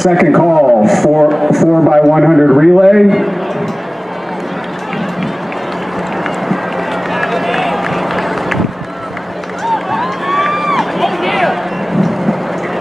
Second call, four, four by 100 relay.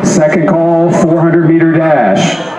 Second call, 400 meter dash.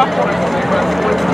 más por el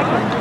guys put it back